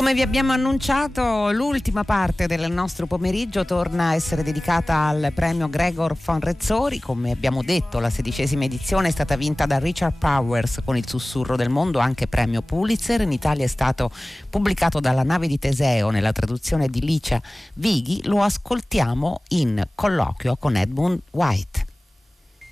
Come vi abbiamo annunciato, l'ultima parte del nostro pomeriggio torna a essere dedicata al premio Gregor von Rezzori. Come abbiamo detto, la sedicesima edizione è stata vinta da Richard Powers con Il sussurro del mondo, anche premio Pulitzer. In Italia è stato pubblicato dalla nave di Teseo nella traduzione di Licia Vighi. Lo ascoltiamo in colloquio con Edmund White.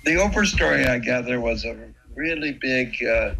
The Oprah story, I gather, was a really big uh,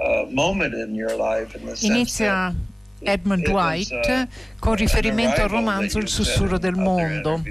uh, moment in your life in the sense Inizia Edmund White con riferimento al romanzo Il sussurro del mondo.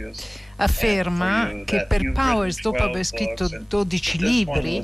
Afferma che per Powers, dopo aver scritto 12 libri,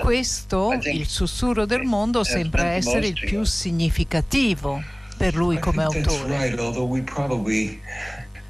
questo, Il sussurro del mondo, sembra essere il più significativo per lui come autore.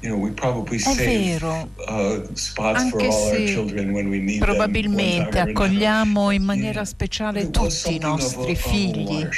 È vero, uh, anche se probabilmente accogliamo in maniera speciale tutti i nostri figli, uh,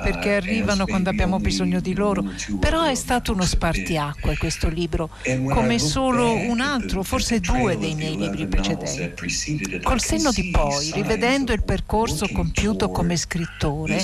perché arrivano quando abbiamo bisogno di loro, però è stato uno spartiacque questo libro, come solo un altro, forse due dei miei libri precedenti. Col senno di poi, rivedendo il percorso compiuto come scrittore,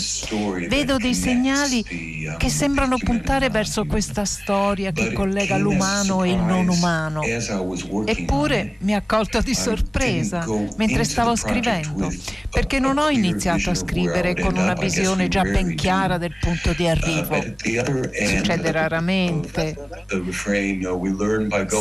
vedo dei segnali che sembrano puntare verso questa storia che collega l'uomo umano e il non umano. Eppure mi ha colto di sorpresa mentre stavo scrivendo, perché non ho iniziato a scrivere con una visione già ben chiara del punto di arrivo. Succede raramente.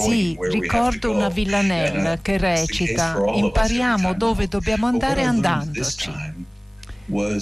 Sì, ricordo una villanella che recita impariamo dove dobbiamo andare andandoci.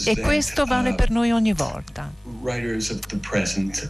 E questo vale per noi ogni volta.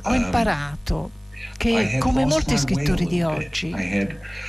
Ho imparato che come molti scrittori di oggi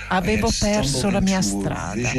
avevo perso la mia strada.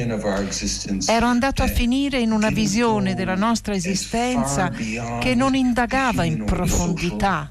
Ero andato a finire in una visione della nostra esistenza che non indagava in profondità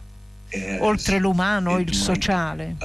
oltre l'umano e il sociale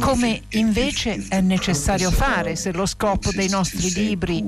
come invece è necessario fare se lo scopo dei nostri libri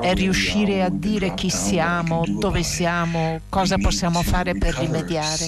è riuscire a dire chi siamo, dove siamo, cosa possiamo fare per rimediare.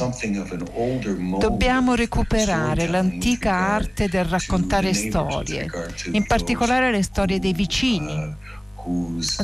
Dobbiamo recuperare l'antica arte del raccontare storie, in particolare le storie dei vicini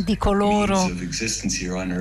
di coloro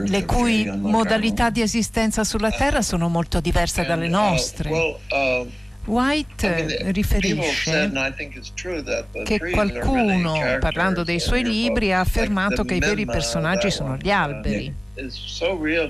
le cui modalità di esistenza sulla Terra sono molto diverse dalle nostre. White riferisce che qualcuno, parlando dei suoi libri, ha affermato che i veri personaggi sono gli alberi,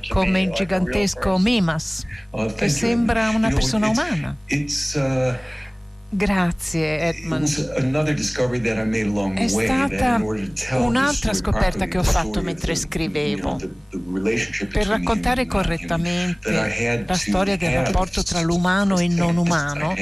come il gigantesco Mimas, che sembra una persona umana. Grazie Edmund. È stata un'altra scoperta che ho fatto mentre scrivevo. Per raccontare correttamente la storia del rapporto tra l'umano e il non umano,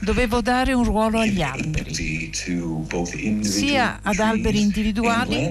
dovevo dare un ruolo agli alberi, sia ad alberi individuali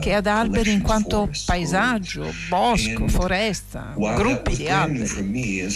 che ad alberi in quanto paesaggio, bosco, foresta, gruppi di alberi.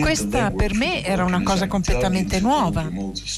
Questa per me era una cosa completamente completamente nuova,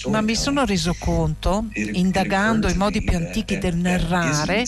ma mi sono reso conto, indagando i modi più antichi del narrare,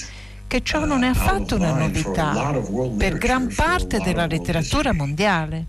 che ciò non è affatto una novità per gran parte della letteratura mondiale.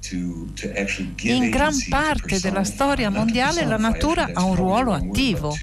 In gran parte della storia mondiale la natura ha un ruolo attivo,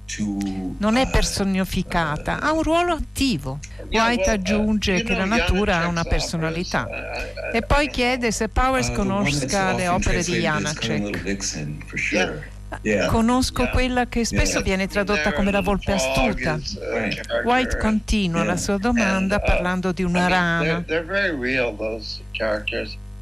non è personificata, ha un ruolo attivo. White aggiunge che la natura ha una personalità e poi chiede se Powers conosca le opere di Janacek. Conosco quella che spesso viene tradotta come la volpe astuta. White continua la sua domanda uh, parlando di una rana,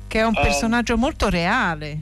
che è un um, personaggio molto reale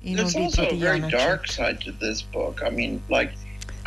in un libro di Janacek.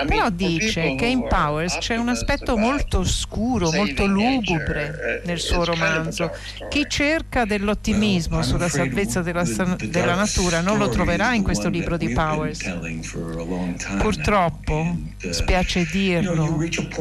Però dice che in Powers c'è un aspetto molto oscuro, molto lugubre nel suo romanzo. Chi cerca dell'ottimismo sulla salvezza della, della natura non lo troverà in questo libro di Powers. Purtroppo, spiace dirlo,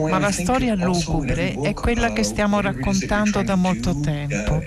ma la storia lugubre è quella che stiamo raccontando da molto tempo.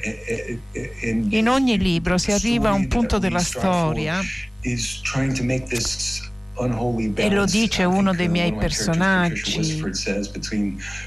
In ogni libro si arriva a un punto della storia e lo dice uno dei miei personaggi,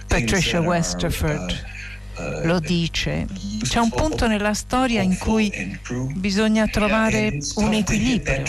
Patricia Westerford. Uh, lo dice. C'è un punto nella storia in cui bisogna trovare un equilibrio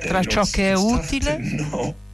tra ciò che è utile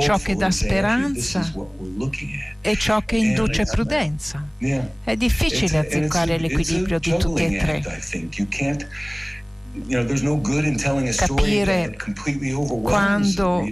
ciò che dà speranza e ciò che induce prudenza. È difficile azzeccare l'equilibrio di tutti e tre capire quando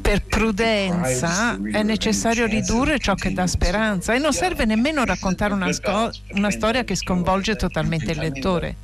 per prudenza è necessario ridurre ciò che dà speranza. E non serve nemmeno raccontare una, sco- una storia che sconvolge totalmente il lettore.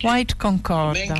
White concorda.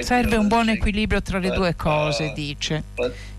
Serve un buon equilibrio tra le due cose, dice.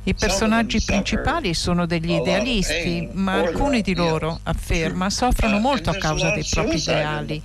I personaggi principali sono degli idealisti, ma alcuni di loro, afferma, soffrono molto a causa dei propri ideali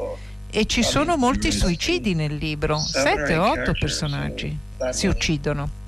e ci sono molti suicidi nel libro, sette o otto personaggi si uccidono.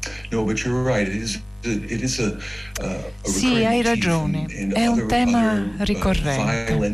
Sì, hai ragione, è un tema ricorrente.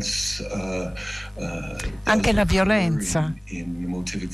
Anche la violenza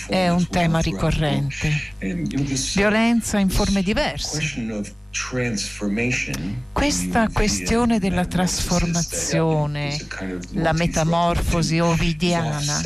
è un tema ricorrente. Violenza in forme diverse. Questa questione della trasformazione, la metamorfosi ovidiana,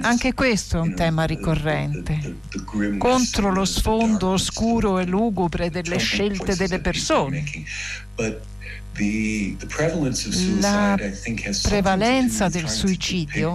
anche questo è un tema ricorrente, contro lo sfondo oscuro e lugubre delle scelte delle persone. La prevalenza del suicidio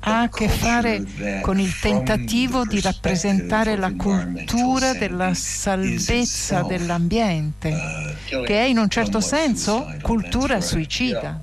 ha a che fare con il tentativo di rappresentare la cultura della salvezza dell'ambiente, uh, che è in un certo senso cultura suicida.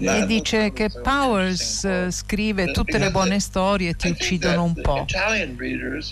E dice che Powers uh, scrive tutte le buone storie ti uccidono un po'.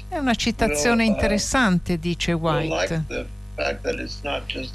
È una citazione uh, interessante, dice White.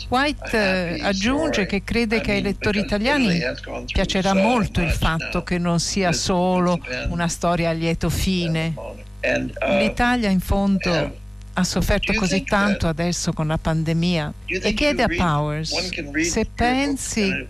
White eh, aggiunge che crede che ai lettori italiani piacerà molto il fatto che non sia solo una storia a lieto fine. Uh, L'Italia in fondo ha sofferto così tanto adesso con la pandemia e chiede a Powers se pensi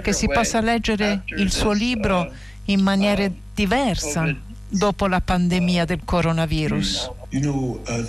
che si possa leggere il suo libro in maniera uh, diversa dopo la pandemia del coronavirus. Uh,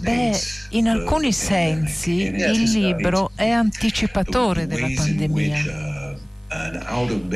Beh, in alcuni sensi il libro è anticipatore della pandemia. Uh,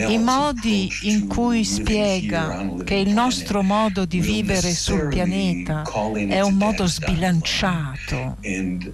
I modi in cui spiega che il nostro modo di vivere sul pianeta è un modo sbilanciato. Uh,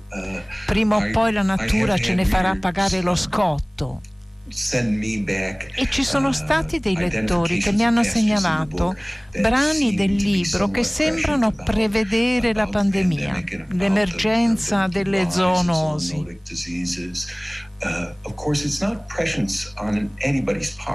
Prima o poi la natura ce ne farà pagare lo scotto. E ci sono uh, stati dei lettori che mi hanno segnalato brani del libro che sembrano prevedere la pandemia, l'emergenza delle zoonosi. Uh,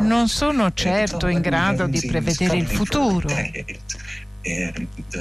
non sono certo in grado di prevedere il futuro.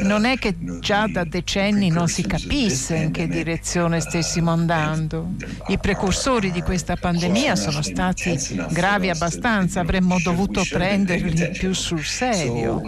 Non è che già da decenni non si capisse in che direzione stessimo andando. I precursori di questa pandemia sono stati gravi abbastanza, avremmo dovuto prenderli più sul serio.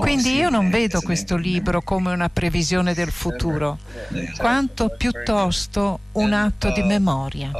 Quindi io non vedo questo libro come una previsione del futuro, quanto piuttosto un atto di memoria.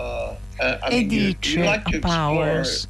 E dice a Powers,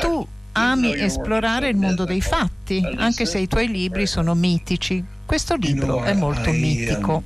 tu ami esplorare il mondo dei fatti, anche se i tuoi libri sono mitici. Questo libro è molto mitico.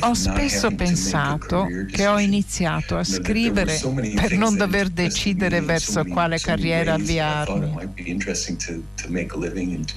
Ho spesso pensato che ho iniziato a scrivere per non dover decidere verso quale carriera avviarmi.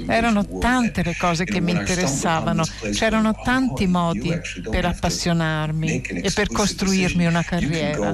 Erano tante le cose che mi interessavano, c'erano tanti modi per appassionarmi e per costruirmi una carriera.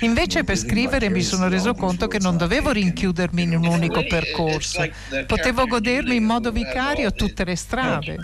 Invece per scrivere mi sono reso conto che non dovevo rinchiudermi in un unico percorso, potevo godermi in modo vicario tutte tutte le strade.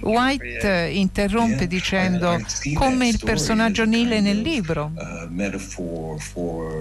White interrompe dicendo come il personaggio Nile nel libro.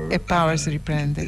E Powers riprende.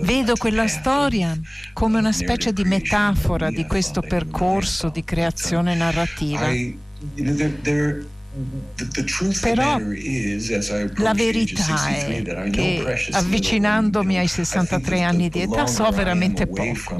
Vedo quella storia come una specie di metafora di questo percorso di creazione narrativa. Però la verità è che avvicinandomi ai 63 anni di età so veramente poco.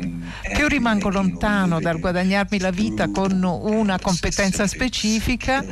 Più rimango lontano dal guadagnarmi la vita con una competenza specifica,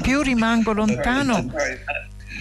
più rimango lontano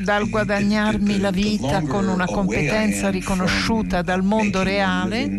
dal guadagnarmi la vita con una competenza riconosciuta dal mondo reale,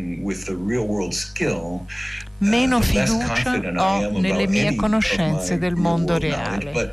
meno fiducia ho nelle mie conoscenze del mondo reale.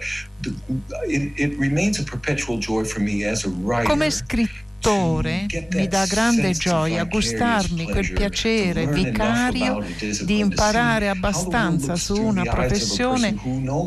Come scrittore scrittore mi dà grande gioia gustarmi quel piacere vicario di imparare abbastanza su una professione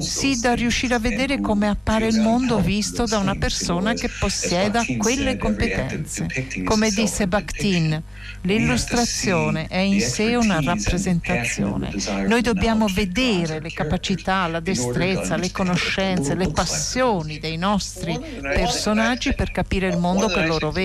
sì da riuscire a vedere come appare il mondo visto da una persona che possieda quelle competenze. Come disse Bakhtin, l'illustrazione è in sé una rappresentazione. Noi dobbiamo vedere le capacità, la destrezza, le conoscenze, le passioni dei nostri personaggi per capire il mondo che loro vedono.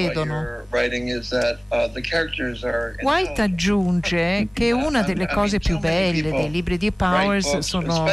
White aggiunge che una delle cose più belle dei libri di Powers sono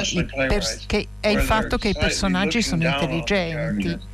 pers- è il fatto che i personaggi sono intelligenti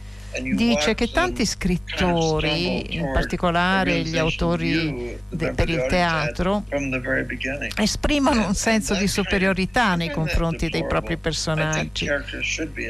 dice che tanti scrittori, in particolare gli autori de, per il teatro, esprimono un senso di superiorità nei confronti dei propri personaggi,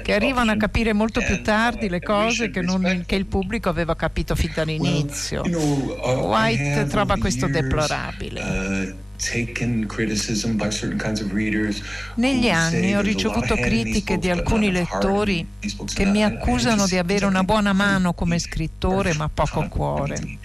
che arrivano a capire molto più tardi le cose che, non, che il pubblico aveva capito fin dall'inizio. White trova questo deplorabile. Negli anni ho ricevuto critiche di alcuni lettori che mi accusano di avere una buona mano come scrittore ma poco cuore.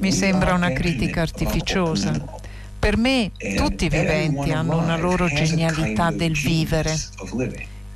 Mi sembra una critica artificiosa. Per me tutti i viventi hanno una loro genialità del vivere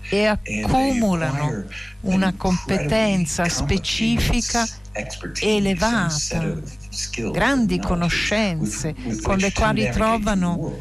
e accumulano una competenza specifica elevata, grandi conoscenze con le quali trovano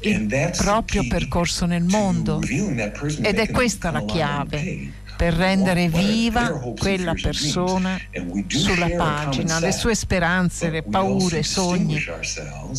il proprio percorso nel mondo. Ed è questa la chiave per rendere viva quella persona sulla pagina, le sue speranze, le paure, i sogni.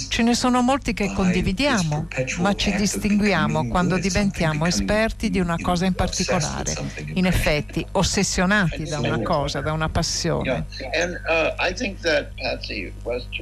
Ce ne sono molti che condividiamo, ma ci distinguiamo quando diventiamo esperti di una cosa in particolare, in effetti ossessionati da una cosa, da una passione.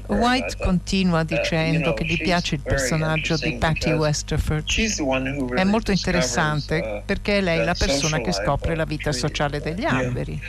Uh, White continua uh, dicendo che gli piace il personaggio di Patty Westerford. È molto interessante uh, perché è lei la persona che scopre la la vita sociale degli alberi.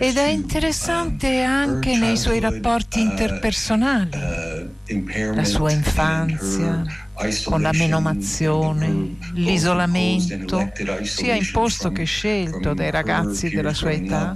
Ed è interessante um, anche nei suoi rapporti uh, interpersonali, uh, la sua infanzia con la menomazione, l'isolamento, sia imposto che scelto dai ragazzi della sua età,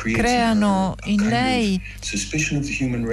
creano in lei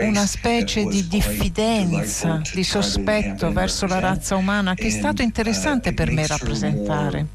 una specie di diffidenza, di sospetto verso la razza umana che è stato interessante per me rappresentare.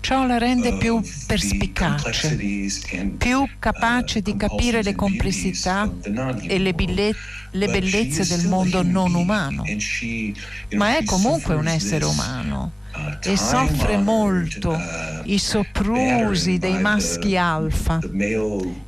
Ciò la rende più perspicace, più capace di capire le complessità e le, le bellezze del mondo non umano, ma è comunque un essere umano e soffre molto i soprusi dei maschi alfa,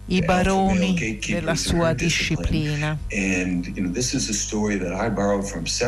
i baroni della sua disciplina.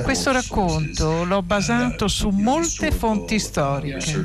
Questo racconto l'ho basato su molte fonti storiche,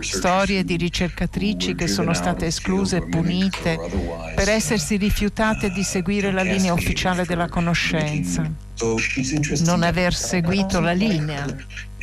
storie di ricercatrici che sono state escluse e punite per essersi rifiutate di seguire la linea ufficiale della conoscenza, non aver seguito la linea.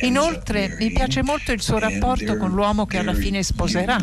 Inoltre mi piace molto il suo rapporto con l'uomo che alla fine sposerà.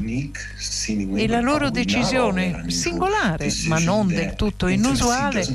e la loro decisione singolare, ma non del tutto inusuale,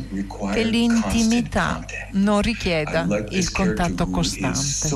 che l'intimità non richieda il contatto costante.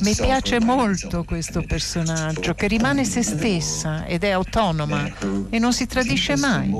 Mi piace molto questo personaggio che rimane se stessa ed è autonoma e non si tradisce mai.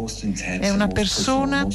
È una persona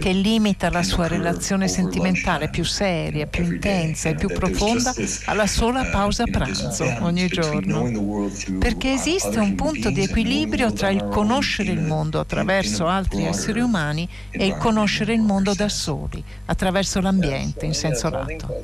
che limita la sua relazione sentimentale più seria, più intensa e più profonda alla sola pausa pranzo ogni giorno. Perché esiste un punto di equilibrio tra il conoscere il mondo attraverso altri esseri umani e il conoscere il mondo da soli, attraverso l'ambiente in senso lato.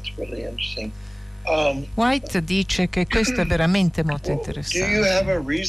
Um, White dice che questo è veramente molto interessante.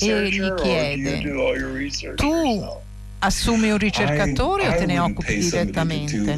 e gli chiede, tu assumi un ricercatore o te ne occupi direttamente?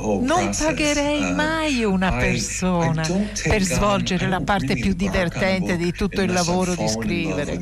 Non pagherei uh, mai una persona per svolgere la parte più divertente di tutto il lavoro di scrivere.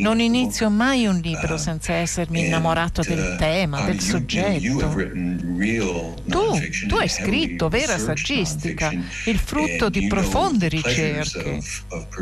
Non inizio mai un libro uh, senza essermi innamorato del uh, tema, del soggetto. Tu, tu hai scritto vera saggistica, il frutto di profonde ricerche.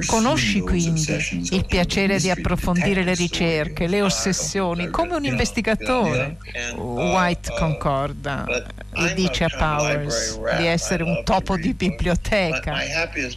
Conosci quindi il piacere di approfondire le ricerche, le osservazioni ossessioni, come un investigatore. White concorda e dice a Powers di essere un topo di biblioteca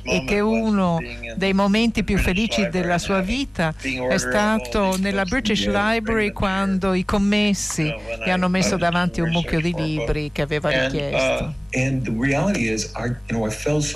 e che uno dei momenti più felici della sua vita è stato nella British Library quando i commessi gli hanno messo davanti un mucchio di libri che aveva richiesto.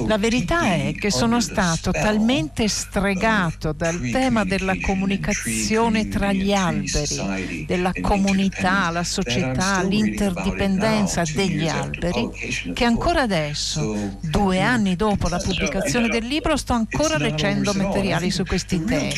La verità è che sono stato talmente stregato dal tema della comunicazione tra gli alberi, della comunità, la società, l'interdipendenza degli alberi, che ancora adesso, due anni dopo la pubblicazione del libro, sto ancora leggendo materiali su questi temi.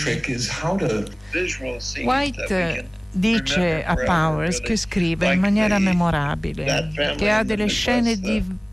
White dice a Powers che scrive in maniera memorabile, che ha delle scene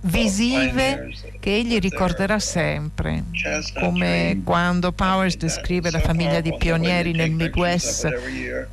visive che egli ricorderà sempre, come quando Powers descrive la famiglia di pionieri nel Midwest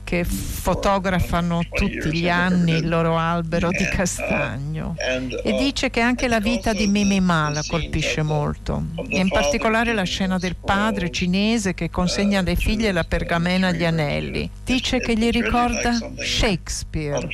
che fotografano tutti gli anni il loro albero di castagno e dice che anche la vita di Mimi Ma la colpisce molto, e in particolare la scena del padre cinese che consegna alle figlie la pergamena agli anelli. Dice che gli ricorda Shakespeare.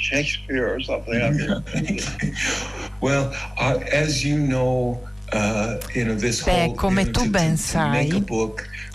well, uh, as you know, uh, you know, this Beh, come tu ben sai,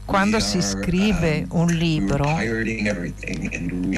quando si scrive uh, un libro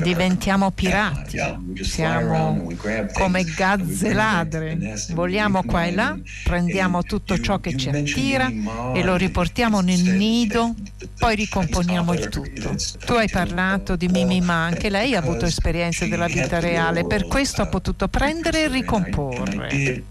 diventiamo pirati, siamo come gazze ladre, vogliamo qua e là, prendiamo tutto ciò che ci attira e lo riportiamo nel nido, poi ricomponiamo il tutto. Tu hai parlato di Mimi Ma, anche lei ha avuto esperienze della vita reale, per questo ha potuto prendere e ricomporre.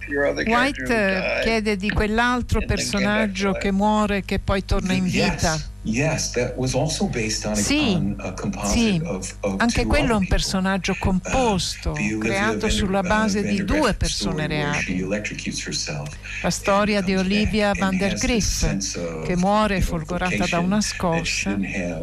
White chiede di quell'altro personaggio che muore e che poi torna in vita sì, sì. anche quello è un personaggio uh, composto, creato sulla base di due persone reali. La storia di Olivia van der Griff, che muore folgorata da una scossa,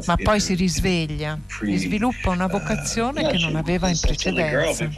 ma poi si risveglia e sviluppa una uh, vocazione che non aveva in precedenza.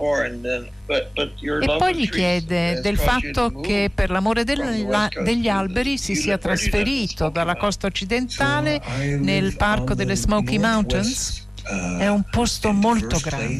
E poi gli chiede del fatto che per l'amore degli alberi si sia trasferito dalla costa occidentale nel parco delle Smoky Mountains è un posto molto grande,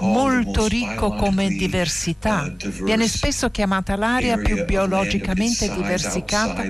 molto ricco come diversità. Uh, Viene spesso chiamata l'area più biologicamente diversificata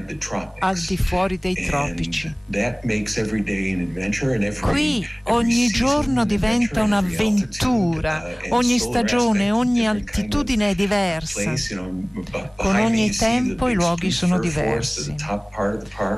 al di fuori dei tropici. Qui ogni giorno diventa un'avventura, uh, ogni stagione, ogni altitudine è diversa. Con ogni tempo i luoghi sono diversi.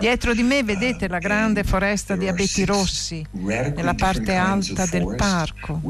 Dietro di me vedete la grande foresta di abeti rossi, nella parte alta del parco.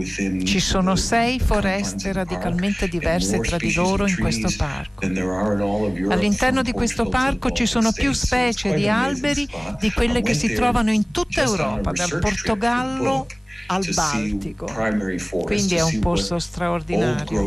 Ci sono sei foreste radicalmente diverse tra di loro in questo parco. All'interno di questo parco ci sono più specie di alberi di quelle che si trovano in tutta Europa, dal Portogallo al Baltico, quindi è un posto straordinario.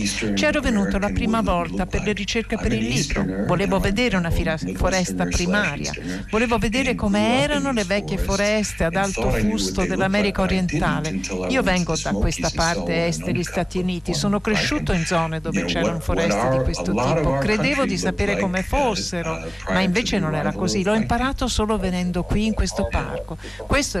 C'ero venuto la prima volta per le ricerche per il libro, volevo vedere una foresta primaria, volevo vedere come erano le vecchie foreste ad alto fusto dell'America orientale. Io vengo da questa parte est degli Stati Uniti, sono cresciuto in zone dove c'erano foreste di questo tipo, credevo di sapere come fossero, uh, ma invece non era così, l'ho imparato solo venendo qui in questo parco. Questo è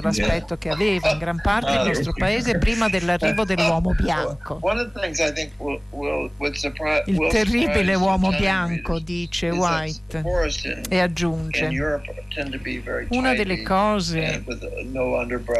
l'aspetto che aveva in gran parte il nostro paese prima dell'arrivo dell'uomo bianco. Il terribile uomo bianco, dice White, e aggiunge, una delle cose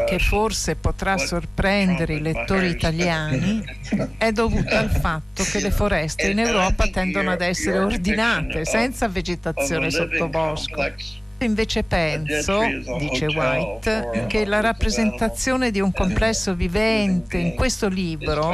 che forse potrà sorprendere i lettori italiani è dovuta al fatto che le foreste in Europa tendono ad essere ordinate, senza vegetazione sottobosco invece penso, dice White, che la rappresentazione di un complesso vivente in questo libro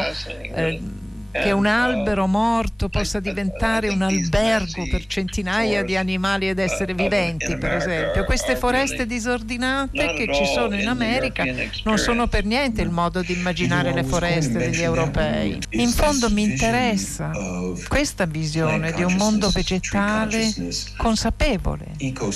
eh, che un albero morto possa diventare un albergo per centinaia di animali ed esseri viventi, per esempio. Queste foreste disordinate che ci sono in America non sono per niente il modo di immaginare le foreste degli europei. In fondo mi interessa questa visione di un mondo vegetale consapevole,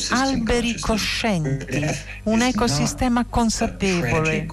alberi coscienti, un ecosistema consapevole.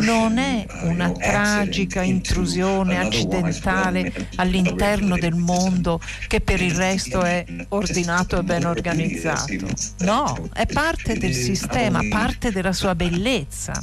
Non è una tragica intrusione intrusione accidentale all'interno del mondo che per il resto è ordinato e ben organizzato. No, è parte del sistema, parte della sua bellezza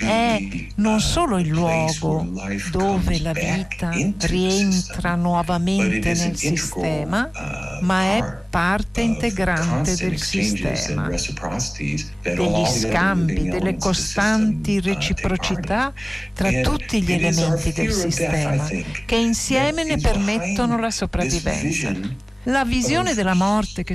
è non solo il luogo dove la vita rientra nuovamente nel sistema, uh, ma è parte integrante del sistema, degli scambi, delle costanti uh, reciprocità tra tutti gli elementi del sistema, che insieme ne permettono la sopravvivenza. La visione della morte che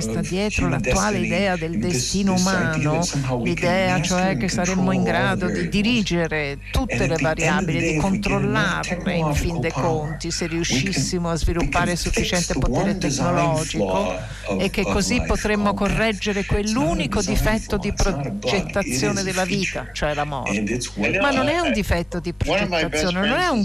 sta dietro l'attuale idea del destino umano, l'idea cioè che saremmo in grado di dirigere tutte le variabili, di controllarle in fin dei conti se riuscissimo a sviluppare sufficiente potere tecnologico e che così potremmo correggere quell'unico difetto di progettazione della vita, cioè la morte. Ma non è un difetto di progettazione, non è un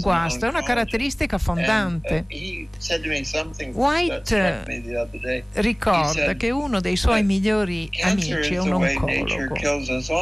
guasto, è una caratteristica fondante. White ricorda che uno dei suoi migliori amici è un oncologo.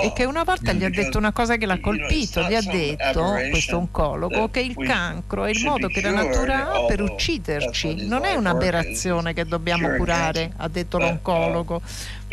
e che una volta gli ha detto una cosa che l'ha colpito, gli ha detto, questo oncologo, che il cancro è il modo che la natura ha per ucciderci, non è un'aberrazione che dobbiamo curare, ha detto uh, l'oncologo,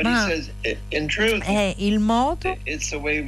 ma è il modo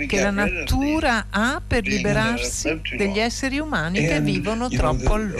che la natura ha per liberarsi degli esseri umani che vivono troppo a lungo.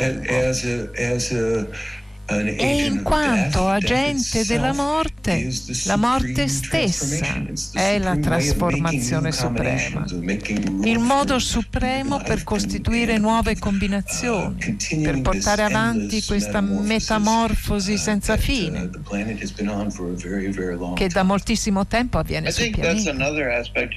E in quanto agente della morte, la morte stessa è la trasformazione suprema, il modo supremo per costituire nuove combinazioni, per portare avanti questa metamorfosi senza fine. che da moltissimo tempo avviene sul pianeta.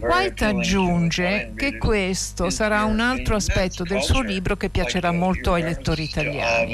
White aggiunge che questo sarà un altro aspetto del suo libro che piacerà molto ai lettori italiani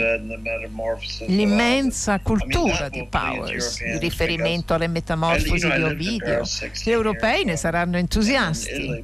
l'immensa cultura di Powers, il riferimento alle metamorfosi di Ovidio. Gli europei ne saranno entusiasti.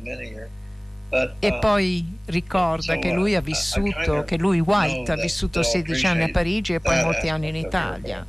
E uh, poi ricorda che lui ha vissuto, che lui White ha vissuto 16 anni a Parigi e poi molti anni in Italia.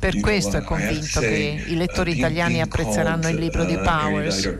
Per questo è convinto che i lettori italiani apprezzeranno il libro di uh, Powers.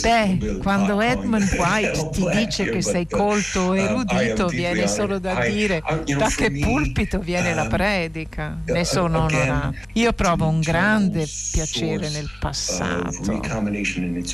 Beh, quando Edmund White ti dice che sei colto e um, erudito, viene solo da dire da che pulpito viene la um, predica. Ne sono onorato. Io provo un grande piacere nel passato,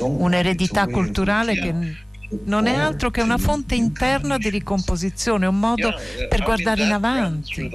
un'eredità culturale che non è altro che una fonte interna di ricomposizione, un modo per guardare in avanti.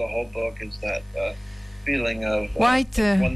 White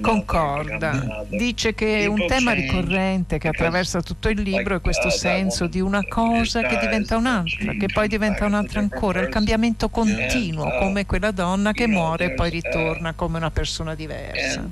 concorda, dice che un tema ricorrente che attraversa tutto il libro è questo senso di una cosa che diventa un'altra, che poi diventa un'altra ancora, il cambiamento continuo, uh, come quella donna che muore e poi uh, ritorna come una persona diversa.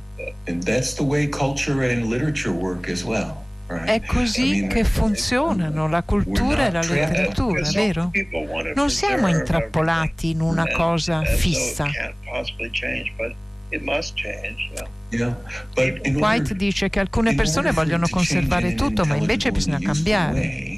And that's the way culture and literature work as well. È così che funzionano la cultura e la letteratura, vero? Non siamo intrappolati in una cosa fissa. White dice che alcune persone vogliono conservare tutto, ma invece bisogna cambiare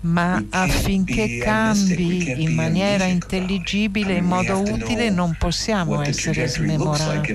ma affinché cambi in maniera intelligibile, in modo utile, non possiamo essere smemorati.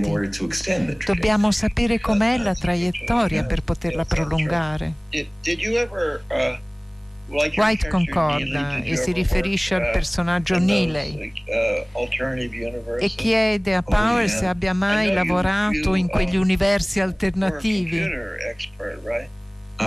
Dobbiamo sapere com'è la traiettoria per poterla prolungare. White concorda e si riferisce al personaggio Neeley e chiede a Power se abbia mai lavorato in quegli universi alternativi.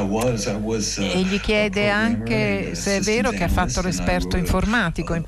Uh, e gli chiede anche se è vero che ha fatto l'esperto informatico.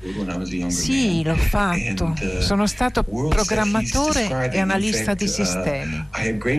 Sì, l'ho fatto. Uh, Sono stato programmatore e analista di uh, sistemi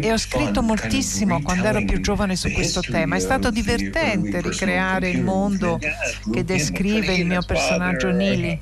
e ho scritto moltissimo quando ero più giovane su questo tema. È stato divertente ricreare il mondo che descrive il mio personaggio Nili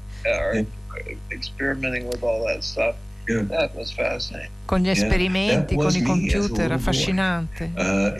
con gli esperimenti, con i computer, affascinante. Uh,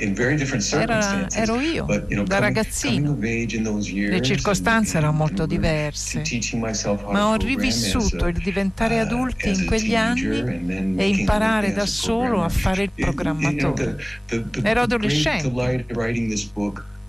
Era, ero io, da ragazzino. Le circostanze erano molto diverse, ma ho rivissuto il diventare uh, adulti in quegli anni e imparare da solo a fare il programmatore. Ero adolescente.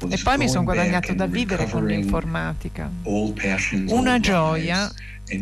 E poi mi sono guadagnato da vivere con l'informatica. Una gioia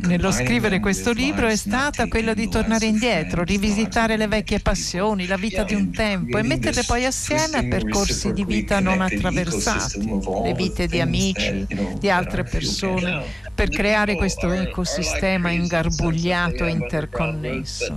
nello scrivere questo libro è stata quella di tornare indietro, rivisitare le vecchie passioni, la vita di un tempo e metterle poi assieme a percorsi di vita non attraversati, le vite di amici, di altre persone, per creare questo ecosistema ingarbugliato e interconnesso.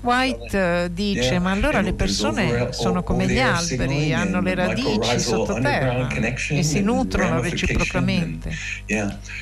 White dice, ma allora le persone sono come gli alberi, hanno le radici sottoterra e si nutrono reciprocamente.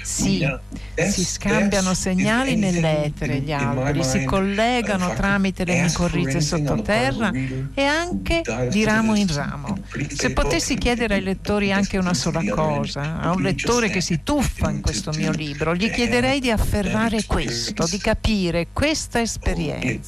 Sì, si scambiano segnali nell'etere gli alberi, si collegano tramite le micorrize sottoterra e anche di ramo in ramo. Se potessi chiedere ai lettori anche una sola cosa, a un lettore che si tuffa in questo mio libro, gli chiederei di afferrare questo, di capire questa esperienza,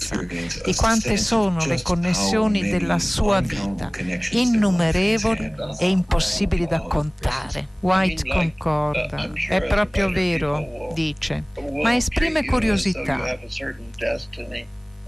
di quante sono le connessioni della sua vita, innumerevoli e impossibili da contare. White concorda, è proprio vero, dice, ma esprime curiosità.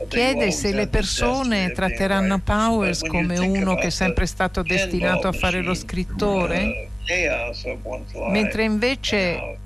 Chiede se le persone tratteranno Powers come uno che è sempre stato destinato a fare lo scrittore, mentre invece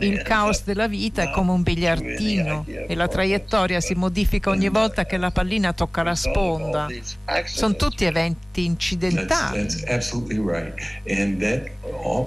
il caos della vita è come un biliardino e la traiettoria si modifica ogni volta che la pallina tocca la sponda. Sono tutti eventi incidentali.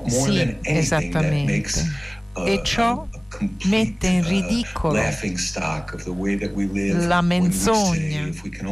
Sì, esattamente. E ciò mette in ridicolo la menzogna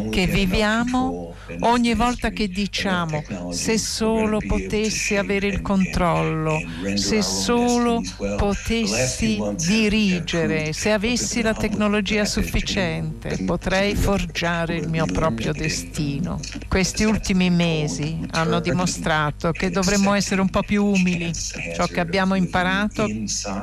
che viviamo ogni volta che diciamo se solo potessi avere il controllo, se solo potessi dirigere, se avessi la tecnologia sufficiente, potrei forgiare il mio proprio destino. Questi ultimi mesi hanno dimostrato che dovremmo essere un po' più umili. Ciò che abbiamo imparato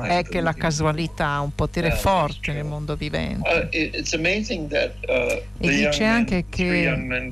è che la casualità sessualità un potere forte nel mondo vivente. Uh, uh, e dice anche che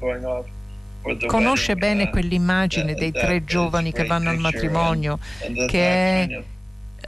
conosce bene uh, quell'immagine dei tre giovani che vanno al matrimonio, che è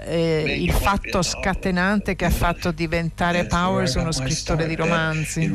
eh, il fatto scatenante che ha fatto diventare Powers uno scrittore di romanzi.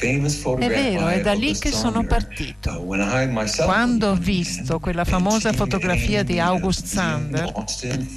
È vero, è da lì che sono partito. Uh, Quando ho visto quella famosa fotografia di August Sander,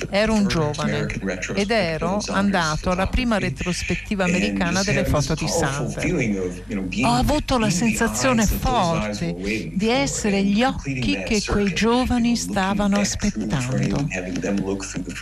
ero un giovane ed ero andato alla prima retrospettiva americana delle foto di Sander. Ho avuto la sensazione forte di essere gli occhi che quei giovani stavano aspettando.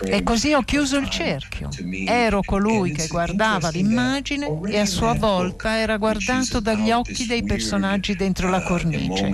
E così ho chiuso il cerchio. Ero colui che guardava l'immagine e a sua volta era guardato guardato dagli occhi dei personaggi dentro la cornice.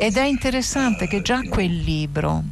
Ed è interessante che già quel libro,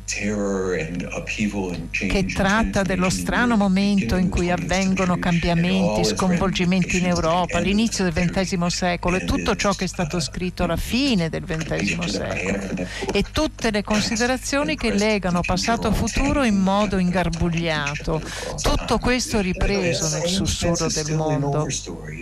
che tratta dello strano momento in cui avvengono cambiamenti, sconvolgimenti in Europa, all'inizio del XX secolo e tutto ciò che è stato scritto alla fine del XX secolo e tutte le considerazioni che legano passato e futuro in modo ingarbugliato. Tutto questo ripreso nel sussurro del mondo.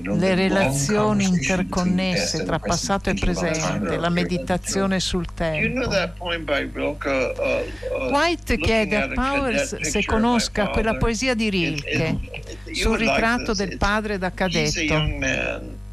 Le relazioni interconnesse tra passato e presente, la meditazione sul tempo. White chiede a Powers se conosca quella poesia di Rilke sul ritratto del padre da cadetto. Uh,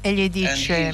e gli dice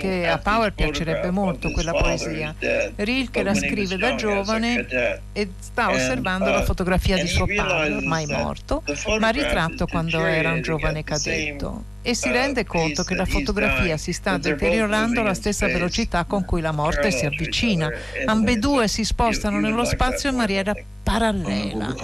che a Power piacerebbe molto quella poesia. Rilke la scrive da giovane e sta osservando la uh, fotografia di suo padre, ormai morto, ma ritratto quando era un giovane cadetto e si uh, rende conto che la fotografia si sta deteriorando alla stessa velocità con cui la morte si avvicina. Ambedue si spostano nello spazio in maniera parallela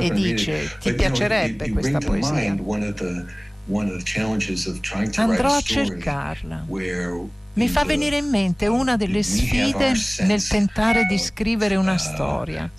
e dice ti piacerebbe questa poesia. Andrò a cercarla. Mi fa venire in mente una delle sfide nel tentare di scrivere una uh, storia.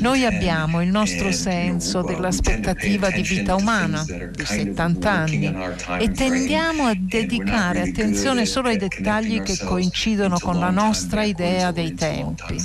Noi abbiamo il nostro senso dell'aspettativa di vita umana di 70 anni e tendiamo a dedicare attenzione solo ai dettagli che coincidono con la nostra idea dei tempi.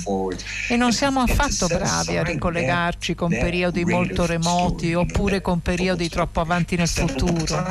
E non siamo affatto bravi a ricollegarci con periodi molto remoti oppure con periodi troppo avanti nel futuro.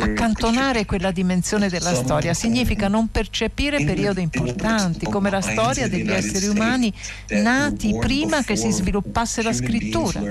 Accantonare quella dimensione della storia significa significa non percepire periodi importanti, come la storia degli esseri umani nati prima che si sviluppasse la scrittura.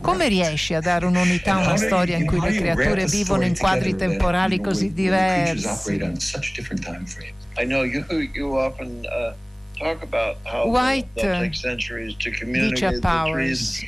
Come riesci a dare un'unità a una storia in cui le creature vivono in quadri temporali così diversi? White dice a Powers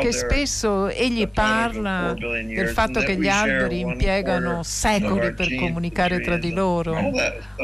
che spesso egli parla del fatto che gli alberi impiegano secoli per comunicare tra di loro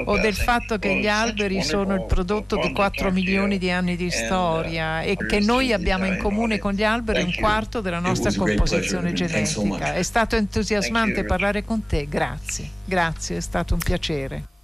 o del fatto che gli alberi sono il prodotto di 4 milioni di anni di uh, storia e che noi abbiamo in comune con gli alberi un quarto della nostra composizione genetica. È stato entusiasmante parlare con te, grazie, grazie, è stato un piacere.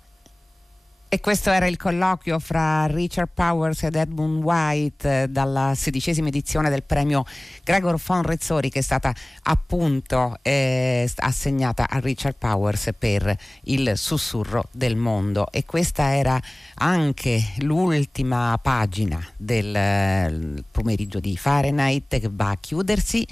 E questo era il colloquio fra Richard Powers ed Edmund White eh, dalla sedicesima edizione del premio Gregor von Rezzori che è stata appunto eh, assegnata a Richard Powers per il sussurro del mondo. E questa era anche l'ultima pagina del eh, pomeriggio di Fahrenheit che va a chiudersi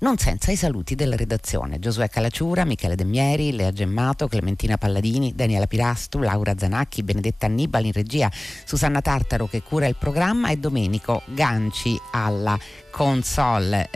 non senza i saluti della redazione. Giosuè Calaciura, Michele Demmieri, Lea Gemmato, Clementina Palladini, Daniela Pirastu, Laura Zanacchi, Benedetta Annibali in regia, Susanna Tartaro che cura il programma e Domenico Ganci alla console.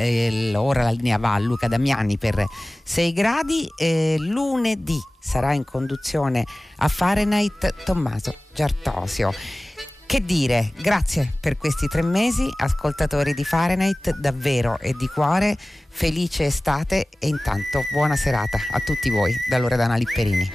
Ora la linea va a Luca Damiani per 6 gradi. Eh, lunedì sarà in conduzione a Fahrenheit Tommaso Giartosio. Che dire, grazie per questi tre mesi, ascoltatori di Fahrenheit, davvero e di cuore, felice estate e intanto buona serata a tutti voi da Loredana Lipperini.